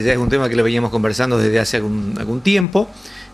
Ya es un tema que lo veníamos conversando desde hace algún, tiempo,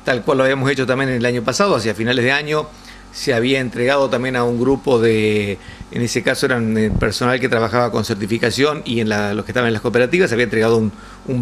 tal cual lo habíamos hecho también en el año pasado, hacia finales de año se había entregado también a un grupo de, en ese caso eran el personal que trabajaba con certificación y en los que estaban en las cooperativas, se había entregado un,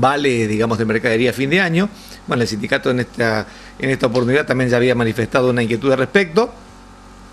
vale, digamos, de mercadería a fin de año. Bueno, el sindicato en esta, en esta oportunidad también ya había manifestado una inquietud al respecto.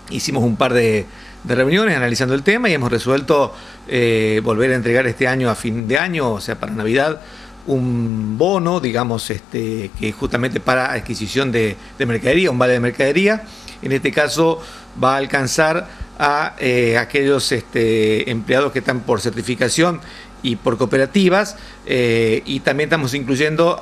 Hicimos un par de, reuniones analizando el tema y hemos resuelto eh, volver a entregar este año a fin de año, o sea, para Navidad, un bono, digamos, este, que es justamente para adquisición de, mercadería, un vale de mercadería. En este caso va a alcanzar a eh, aquellos este, empleados que están por certificación y por cooperativas eh, y también estamos incluyendo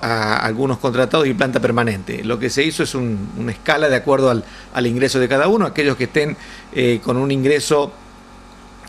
a algunos contratados y planta permanente. Lo que se hizo es una escala de acuerdo al, ingreso de cada uno, aquellos que estén eh, con un ingreso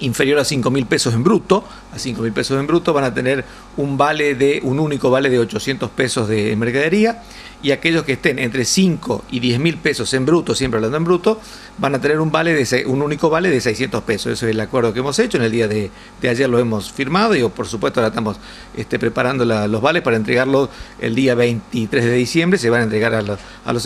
inferior a 5 mil pesos en bruto, a 5 mil pesos en bruto van a tener un vale de un único vale de 800 pesos de mercadería y aquellos que estén entre 5 y 10 mil pesos en bruto, siempre hablando en bruto, van a tener un vale de un único vale de 600 pesos. Eso es el acuerdo que hemos hecho. En el día de, ayer lo hemos firmado y por supuesto ahora estamos este, preparando los vales para entregarlos el día 23 de diciembre. Se van a entregar a los, a los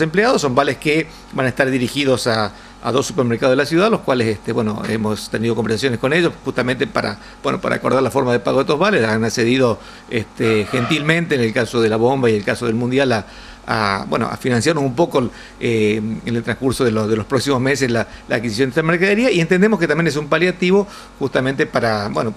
empleados. Son vales que van a estar dirigidos a, dos supermercados de la ciudad, los cuales este, bueno, hemos tenido conversaciones con ellos justamente para, bueno, para acordar la forma de pago de estos vales. Han accedido este, gentilmente en el caso de la bomba y el caso del mundial a a, bueno, a financiarnos un poco eh, en el transcurso de, de, los próximos meses la, adquisición de esta mercadería y entendemos que también es un paliativo justamente para, bueno,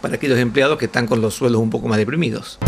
para aquellos empleados que están con los sueldos un poco más deprimidos.